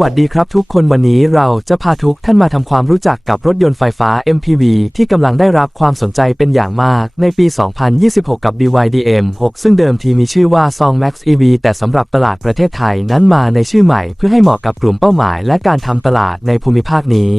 วัสดีครับทุกคนวันนี้เราจะพาทุกท่านมาทำความรู้จักกับรถยนต์ไฟฟ้า MPV ที่กำลังได้รับความสนใจเป็นอย่างมากในปี 2026 กับ BYD M6 ซึ่งเดิมทีมีชื่อว่า Song Max EV แต่สำหรับตลาดประเทศไทยนั้นมาในชื่อใหม่เพื่อให้เหมาะกับกลุ่มเป้าหมาย และการทำตลาดในภูมิภาคนี้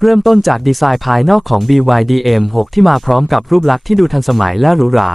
เริ่มต้นจากดีไซน์ภายนอกของ BYD M6 ที่มาพร้อมกับรูปลักษณ์ที่ดูทันสมัยและหรูหรา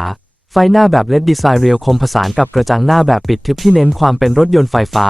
ไฟหน้าแบบเลดดีไซน์เรียวคมผสานกับกระจังหน้าแบบปิดทึบที่เน้นความเป็นรถยนต์ไฟฟ้า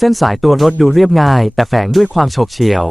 เส้นสายตัวรถดูเรียบง่าย แต่แฝงด้วยความโฉบเฉี่ยว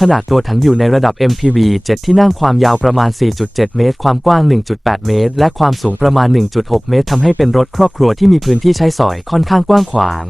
ขนาดตัวถังอยู่ในระดับ MPV 7 ที่นั่งความยาวประมาณ 4.7 เมตร ความกว้าง 1.8 เมตร และความสูงประมาณ 1.6 เมตรทำให้เป็นรถครอบครัวที่มีพื้นที่ใช้สอยค่อนข้างกว้างขวาง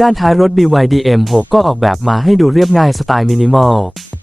ด้านท้ายรถ BYD M6 ก็ออกแบบมาให้ดูเรียบง่ายสไตล์มินิมอล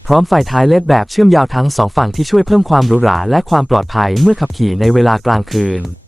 พร้อมไฟท้ายเลดแบบเชื่อมยาวทั้งสองฝั่งที่ช่วยเพิ่มความหรูหราและความปลอดภัยเมื่อขับขี่ในเวลากลางคืน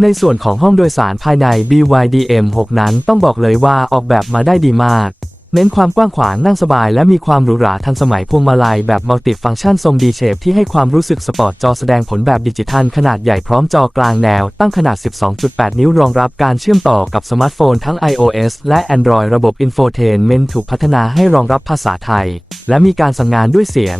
ในส่วนของห้องโดยสารภายใน BYD M6 นั้นต้องบอกเลยว่าออกแบบมาได้ดีมาก เน้นความกว้างขวางนั่งสบายและมีความหรูหราทันสมัยพวงมาลัยแบบมัลติฟังก์ชันทรงดีเชฟที่ให้ความรู้สึกสปอร์ตจอแสดงผลแบบดิจิทัลขนาดใหญ่พร้อมจอกลางแนว ตั้งขนาด 12.8 นิ้วรองรับการเชื่อมต่อกับสมาร์ทโฟนทั้ง iOS และ Android ระบบ Infotainment ถูกพัฒนาให้รองรับภาษาไทย และมีการสั่งงานด้วยเสียง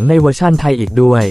ในเวอร์ชั่นไทยอีกด้วย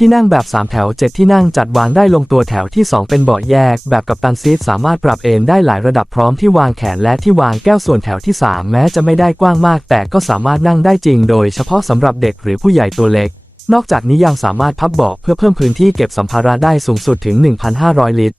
ที่นั่งแบบ 3 แถว 7 ที่นั่งจัดวางได้ลงตัวแถวที่ 2 เป็นเบาะแยก แบบกับตันซีทสามารถปรับเอนได้หลายระดับพร้อมที่วางแขนและที่วางแก้วส่วนแถวที่ 3 แม้จะไม่ได้กว้างมาก แต่ก็สามารถนั่งได้จริง โดยเฉพาะสำหรับเด็กหรือผู้ใหญ่ตัวเล็ก นอกจากนี้ยังสามารถพับเบาะเพื่อเพิ่มพื้นที่เก็บสัมภาระได้สูงสุดถึง 1,500 ลิตร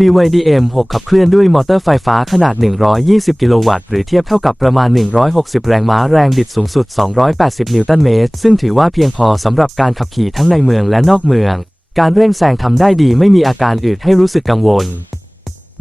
BYD M6 ขับเคลื่อนด้วยมอเตอร์ไฟฟ้าขนาด 120 กิโลวัตต์ หรือเทียบเท่ากับประมาณ 160 แรงม้าแรงบิดสูงสุด 280 นิวตันเมตร ซึ่งถือว่าเพียงพอสำหรับการขับขี่ทั้งในเมืองและนอกเมือง การเร่งแซงทำได้ดีไม่มีอาการอืดให้รู้สึกกังวล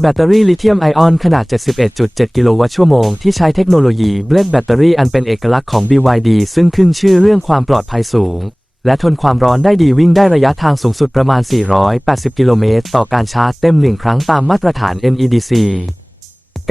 แบตเตอรี่ลิเธียมไอออนขนาด 71.7 กิโลวัตต์ชั่วโมง ที่ใช้เทคโนโลยีเบลดแบตเตอรี่อันเป็นเอกลักษณ์ของ BYD ซึ่งขึ้นชื่อเรื่องความปลอดภัยสูง และทนความร้อนได้ดีวิ่งได้ระยะทางสูงสุดประมาณ 480 กิโลเมตร ต่อการชาร์จเต็ม 1 ครั้งตามมาตรฐาน NEDC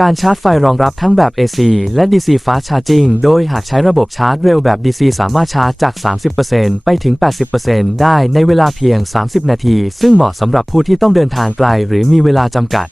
การชาร์จไฟรองรับทั้งแบบ AC และ DC Fast Charging โดยหากใช้ระบบชาร์จเร็วแบบ DC สามารถชาร์จจาก 30%ไปถึง 80%ได้ในเวลาเพียง 30 นาที ซึ่งเหมาะสำหรับผู้ที่ต้องเดินทางไกลหรือมีเวลาจำกัด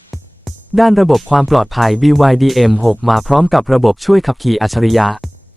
ด้านระบบความปลอดภัย BYD M6 มาพร้อมกับระบบช่วยขับขี่อัจฉริยะ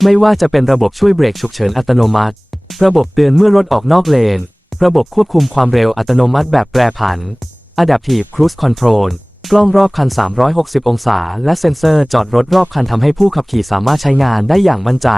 ไม่ว่าจะเป็นระบบช่วยเบรกฉุกเฉินอัตโนมัติ ระบบเตือนเมื่อรถออกนอกเลน ระบบควบคุมความเร็วอัตโนมัติแบบแปรผัน Adaptive Cruise Control กล้องรอบคัน 360 องศา และเซ็นเซอร์จอดรถรอบคันทำให้ผู้ขับขี่สามารถใช้งานได้อย่างมั่นใจ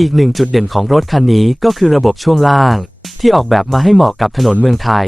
อีกหนึ่งจุดเด่นของรถคันนี้ก็คือระบบช่วงล่าง ที่ออกแบบมาให้เหมาะกับถนนเมืองไทย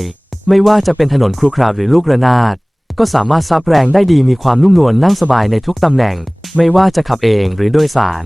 ไม่ว่าจะเป็นถนนครุขระหรือลูกระนาด ก็สามารถซับแรงได้ดีมีความนุ่มนวลนั่งสบายในทุกตำแหน่ง ไม่ว่าจะขับเองหรือโดยสาร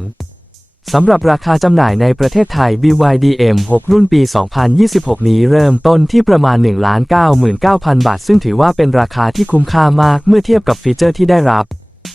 สำหรับราคาจำหน่ายในประเทศไทย BYD M6 รุ่นปี 2026 นี้เริ่มต้นที่ประมาณ 1,99,000 บาท ซึ่งถือว่าเป็นราคาที่คุ้มค่ามากเมื่อเทียบกับฟีเจอร์ที่ได้รับ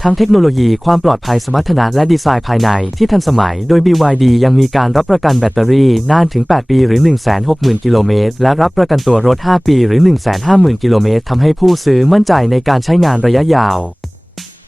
ทั้งเทคโนโลยีความปลอดภัยสมรรถนะและดีไซน์ภายในที่ทันสมัย โดย BYD ยังมีการรับประกันแบตเตอรี่นานถึง 8 ปีหรือ 160,000 กิโลเมตร และรับประกันตัวรถ 5 ปีหรือ 150,000 กิโลเมตรทำให้ผู้ซื้อมั่นใจในการใช้งานระยะยาว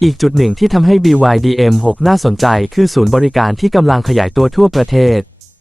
อีกจุดหนึ่งที่ทำให้ BYD M6 น่าสนใจคือศูนย์บริการที่กำลังขยายตัวทั่วประเทศ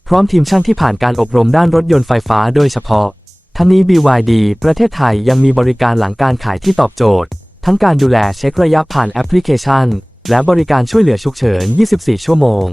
พร้อมทีมช่างที่ผ่านการอบรมด้านรถยนต์ไฟฟ้าโดยเฉพาะ ทั้งนี้ BYD ประเทศไทยยังมีบริการหลังการขายที่ตอบโจทย์ ทั้งการดูแลเช็คระยะผ่านแอปพลิเคชัน และบริการช่วยเหลือฉุกเฉิน 24 ชั่วโมง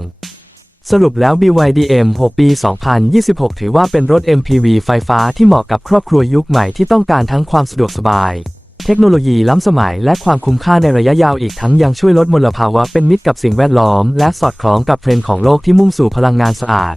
สรุปแล้ว BYD M6 ปี 2026 ถือว่าเป็นรถ MPV ไฟฟ้าที่เหมาะกับครอบครัวยุคใหม่ที่ต้องการทั้งความสะดวกสบาย เทคโนโลยีล้ำสมัยและความคุ้มค่าในระยะยาวอีกทั้งยังช่วยลดมลภาวะเป็นมิตรกับสิ่งแวดล้อม และสอดคล้องกับเทรนด์ของโลกที่มุ่งสู่พลังงานสะอาด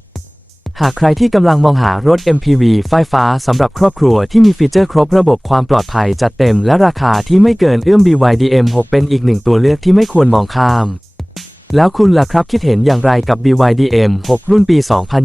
หากใครที่กำลังมองหารถ MPV ไฟฟ้าสำหรับครอบครัวที่มีฟีเจอร์ครบระบบความปลอดภัยจัดเต็ม และราคาที่ไม่เกินเอื้อม BYD M6 เป็นอีกหนึ่งตัวเลือกที่ไม่ควรมองข้าม แล้วคุณล่ะครับคิดเห็นอย่างไรกับ BYD M6 รุ่นปี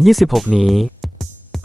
2026 นี้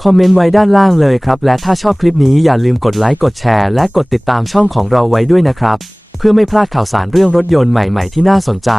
คอมเมนต์ไว้ด้านล่างเลยครับ และถ้าชอบคลิปนี้อย่าลืมกดไลค์กดแชร์และกดติดตามช่องของเราไว้ด้วยนะครับ เพื่อไม่พลาดข่าวสารเรื่องรถยนต์ใหม่ๆที่น่าสนใจ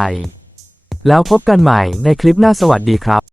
แล้วพบกันใหม่ในคลิปหน้าสวัสดีครับ